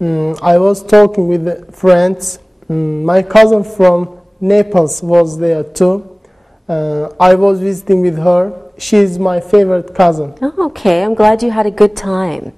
Mm, I was talking with friends. Mm, my cousin from Naples was there too. Uh, I was visiting with her. She's my favorite cousin. Oh, okay, I'm glad you had a good time.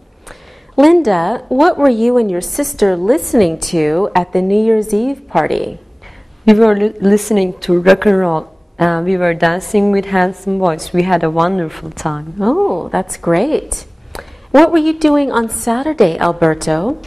Linda, what were you and your sister listening to at the New Year's Eve party? We were li- listening to rock and roll. Uh, we were dancing with handsome boys. We had a wonderful time. Oh, that's great. What were you doing on Saturday, Alberto?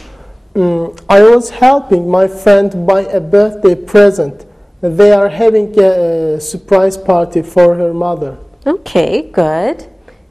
Mm, I was helping my friend buy a birthday present. They are having a, a surprise party for her mother. Okay, good.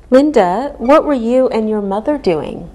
Linda, what were you and your mother doing?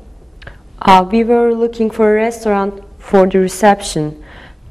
Uh, we were looking for a restaurant for the reception.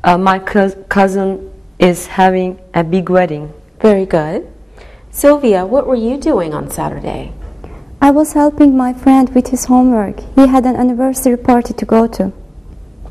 Uh, my cous- cousin is having a big wedding. Very good. Sylvia, what were you doing on Saturday? I was helping my friend with his homework. He had an anniversary party to go to.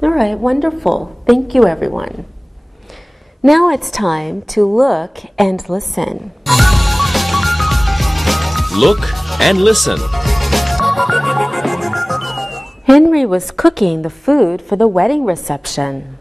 All right, wonderful. Thank you, everyone. Now it's time to look and listen. Look and listen. Henry was cooking the food for the wedding reception.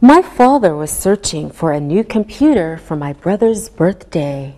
My father was searching for a new computer for my brother's birthday.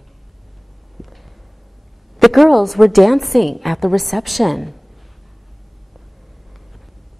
The girls were dancing at the reception.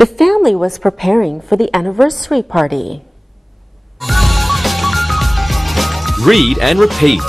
The family was preparing for the anniversary party. Read and repeat.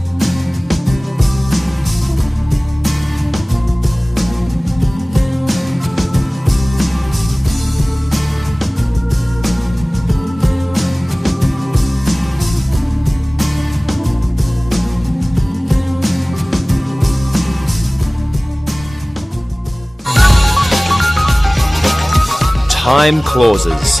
Time clauses.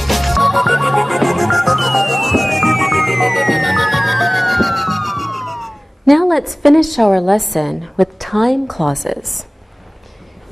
Now let's finish our lesson with time clauses.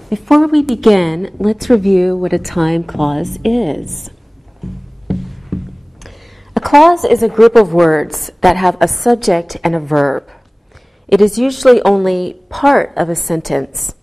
Before we begin, let's review what a time clause is. A clause is a group of words that have a subject and a verb. It is usually only part of a sentence.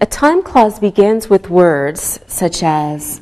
A time clause begins with words such as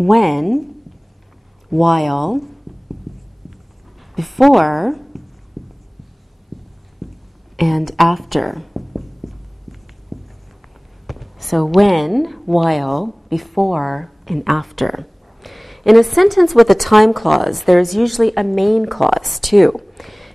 when, while, before, and after. So when, while, before, and after. In a sentence with a time clause, there is usually a main clause too.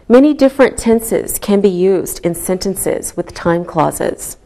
Many different tenses can be used in sentences with time clauses.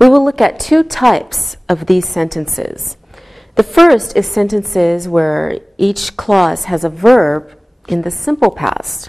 We will look at two types of these sentences. The first is sentences where each clause has a verb in the simple past.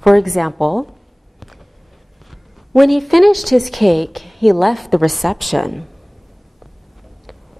For example, when he finished his cake, he left the reception.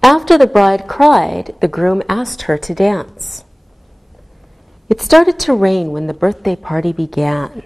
After the bride cried, the groom asked her to dance. It started to rain when the birthday party began.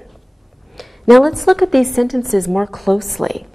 Now let's look at these sentences more closely.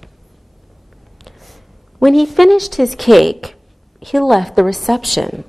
When he finished his cake, he left the reception.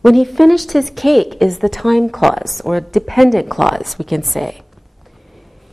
When he finished his cake is the time clause or dependent clause, we can say.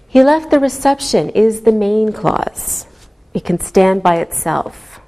He left the reception is the main clause. It can stand by itself.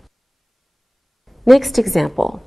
Next example.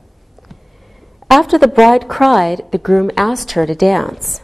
After the bride cried, the groom asked her to dance.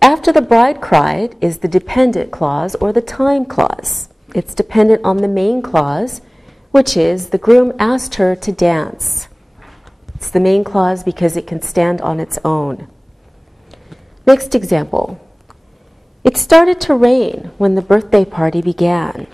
After the bride cried is the dependent clause or the time clause. It's dependent on the main clause, which is the groom asked her to dance. It's the main clause because it can stand on its own. Next example. It started to rain when the birthday party began.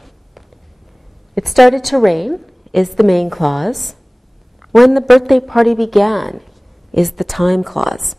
It started to rain is the main clause. When the birthday party began is the time clause.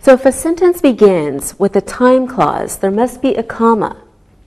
So if a sentence begins with a time clause, there must be a comma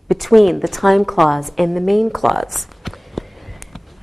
between the time clause and the main clause.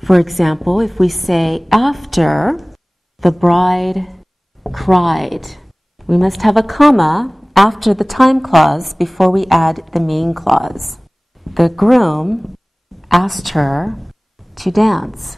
For example, if we say, after the bride cried, we must have a comma after the time clause before we add the main clause. The groom asked her to dance.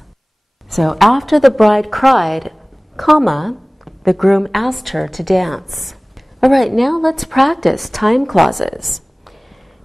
So after the bride cried, comma, the groom asked her to dance. All right, now let's practice time clauses.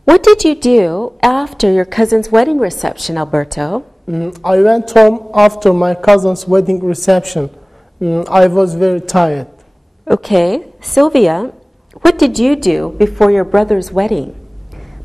What did you do after your cousin's wedding reception, Alberto? Mm, I went home after my cousin's wedding reception. Mm, I was very tired. Okay, Sylvia, what did you do before your brother's wedding?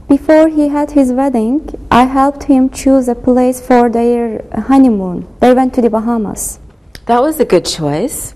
Before he had his wedding, I helped him choose a place for their honeymoon. They went to the Bahamas. That was a good choice.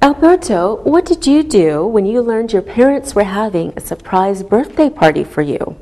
Alberto, what did you do when you learned your parents were having a surprise birthday party for you?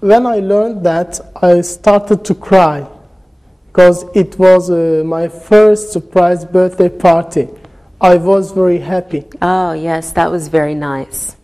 When I learned that, I started to cry because it was uh, my first surprise birthday party. I was very happy. Oh, yes, that was very nice.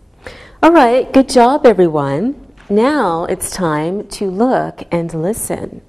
All right, good job, everyone. Now it's time to look and listen.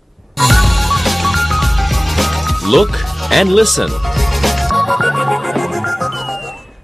Look and listen.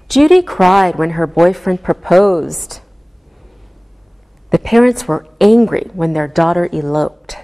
Judy cried when her boyfriend proposed. The parents were angry when their daughter eloped.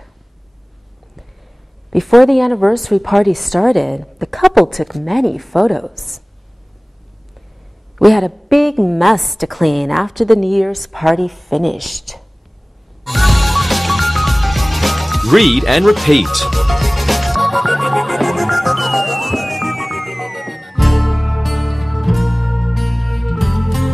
Before the anniversary party started, the couple took many photos. We had a big mess to clean after the New Year's party finished. Read and repeat.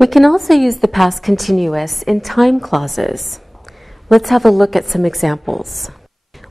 We can also use the past continuous in time clauses. Let's have a look at some examples.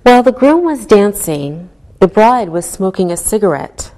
While the groom was dancing, the bride was smoking a cigarette.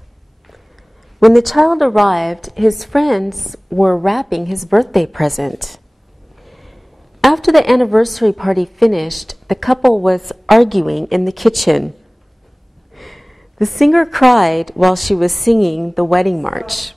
When the child arrived, his friends were wrapping his birthday present. After the anniversary party finished, the couple was arguing in the kitchen. The singer cried while she was singing the wedding march.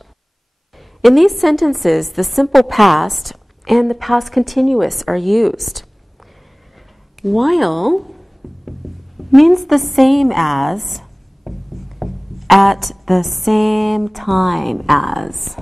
In these sentences, the simple past and the past continuous are used. While means the same as, at the same time as.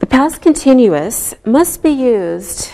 The past continuous must be used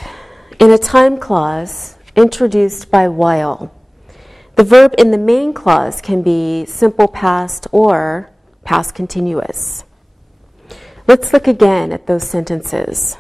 in a time clause introduced by while. The verb in the main clause can be simple past or past continuous. Let's look again at those sentences.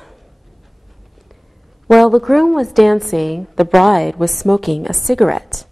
While the groom was dancing, the bride was smoking a cigarette.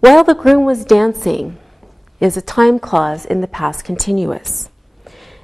While the groom was dancing is a time clause in the past continuous.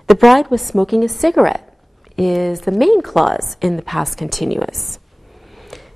The bride was smoking a cigarette is the main clause in the past continuous.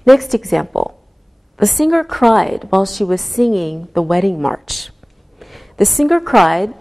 Next example. The singer cried while she was singing the wedding march. The singer cried,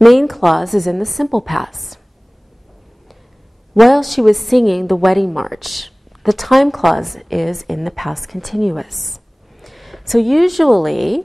main clause is in the simple past. While she was singing the wedding march, the time clause is in the past continuous. So usually,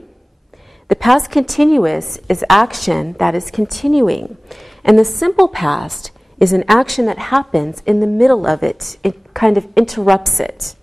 the past continuous is action that is continuing, and the simple past is an action that happens in the middle of it. It kind of interrupts it.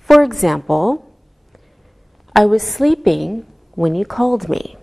For example, I was sleeping when you called me.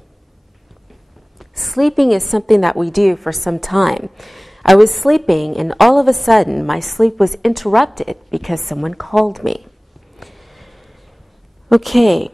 Sleeping is something that we do for some time. I was sleeping, and all of a sudden, my sleep was interrupted because someone called me. Okay,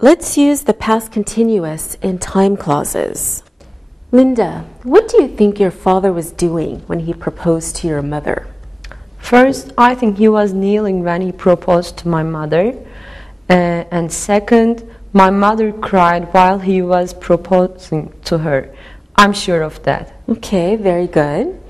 let's use the past continuous in time clauses. Linda, what do you think your father was doing when he proposed to your mother? First, I think he was kneeling when he proposed to my mother. Uh, and second, my mother cried while he was proposing to her. I'm sure of that. Okay, very good.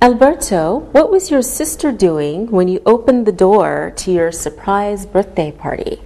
Alberto, what was your sister doing when you opened the door to your surprise birthday party?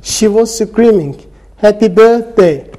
She was screaming, Happy birthday!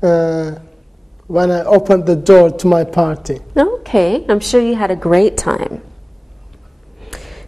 Uh, when I opened the door to my party. Okay, I'm sure you had a great time.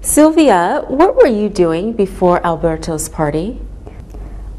Sylvia, what were you doing before Alberto's party?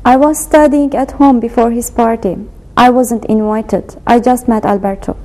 I was studying at home before his party. I wasn't invited. I just met Alberto.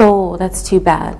Oh, that's too bad.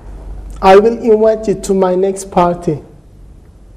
I will invite you to my next party.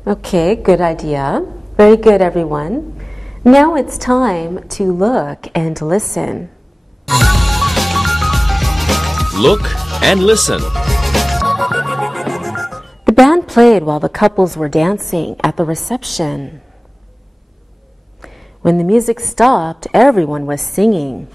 Okay, good idea. Very good, everyone. Now it's time to look and listen. Look and listen. The band played while the couples were dancing at the reception. When the music stopped, everyone was singing.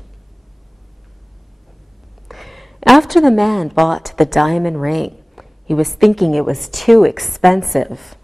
After the man bought the diamond ring, he was thinking it was too expensive.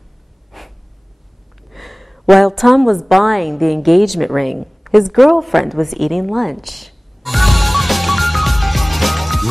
While Tom was buying the engagement ring, his girlfriend was eating lunch.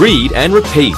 Read and repeat.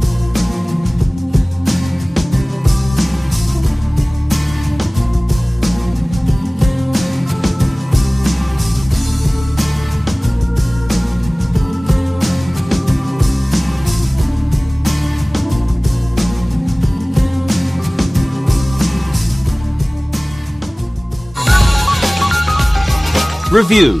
Review.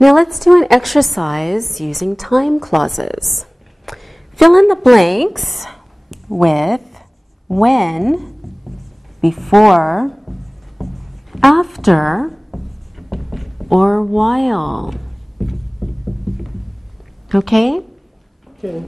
Now let's do an exercise using time clauses. Fill in the blanks with when, before, after, or while. Okay? Okay.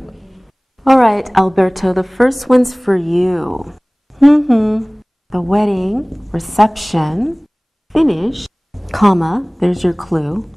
All right, Alberto, the first one's for you. Mm-hmm. The wedding reception finished, comma, there's your clue.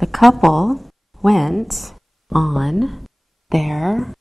The couple went on their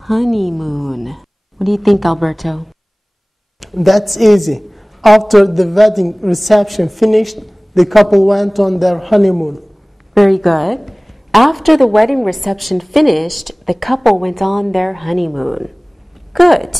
honeymoon. What do you think, Alberto? That's easy. After the wedding reception finished, the couple went on their honeymoon. Very good. After the wedding reception finished, the couple went on their honeymoon. Good.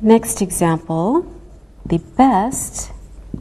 Next example the best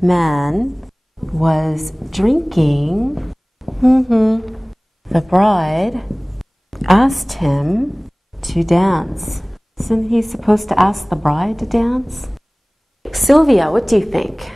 man was drinking. Mm-hmm. The bride asked him to dance. Isn't he supposed to ask the bride to dance? Sylvia, what do you think?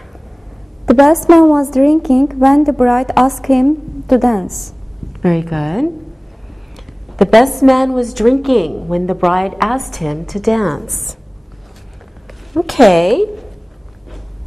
The best man was drinking when the bride asked him to dance. Very good. The best man was drinking when the bride asked him to dance. Okay.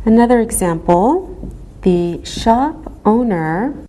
Another example the shop owner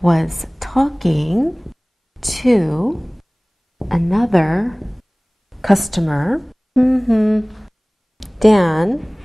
was talking to another customer. hmm Dan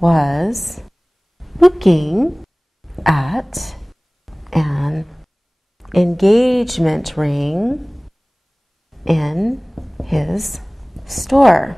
was looking at an engagement ring in his store.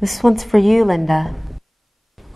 This one's for you, Linda.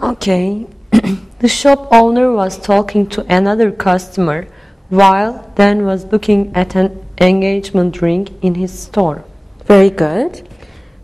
Okay. the shop owner was talking to another customer while Dan was looking at an engagement ring in his store. Very good.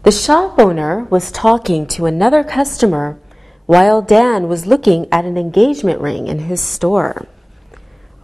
The shop owner was talking to another customer while Dan was looking at an engagement ring in his store.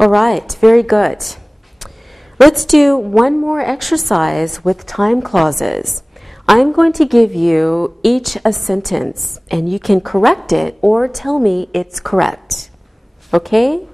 All right, very good. Let's do one more exercise with time clauses. I'm going to give you each a sentence and you can correct it or tell me it's correct. Okay?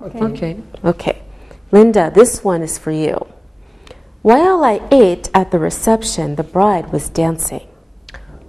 Okay. Okay. Linda, this one is for you. While I ate at the reception, the bride was dancing.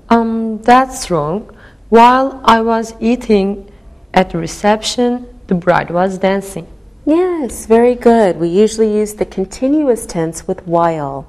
Um, that's wrong. While I was eating at the reception, the bride was dancing. Yes, very good. We usually use the continuous tense with while.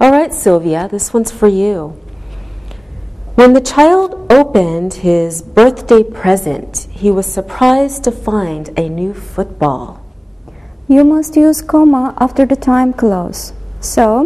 All right, Sylvia, this one's for you. When the child opened his birthday present, he was surprised to find a new football. You must use comma after the time clause. So,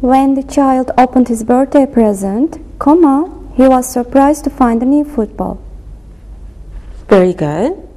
when the child opened his birthday present, comma, he was surprised to find a new football. Very good.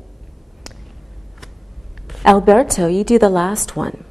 Alberto, you do the last one.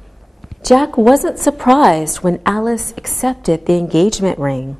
Jack wasn't surprised when Alice accepted the engagement ring.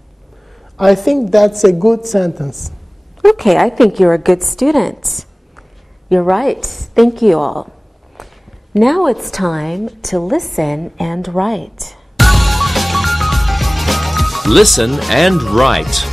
I think that's a good sentence. Okay, I think you're a good student. You're right. Thank you all. Now it's time to listen and write. Listen and write.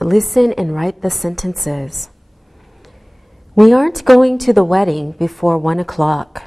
Listen and write the sentences. We aren't going to the wedding before one o'clock.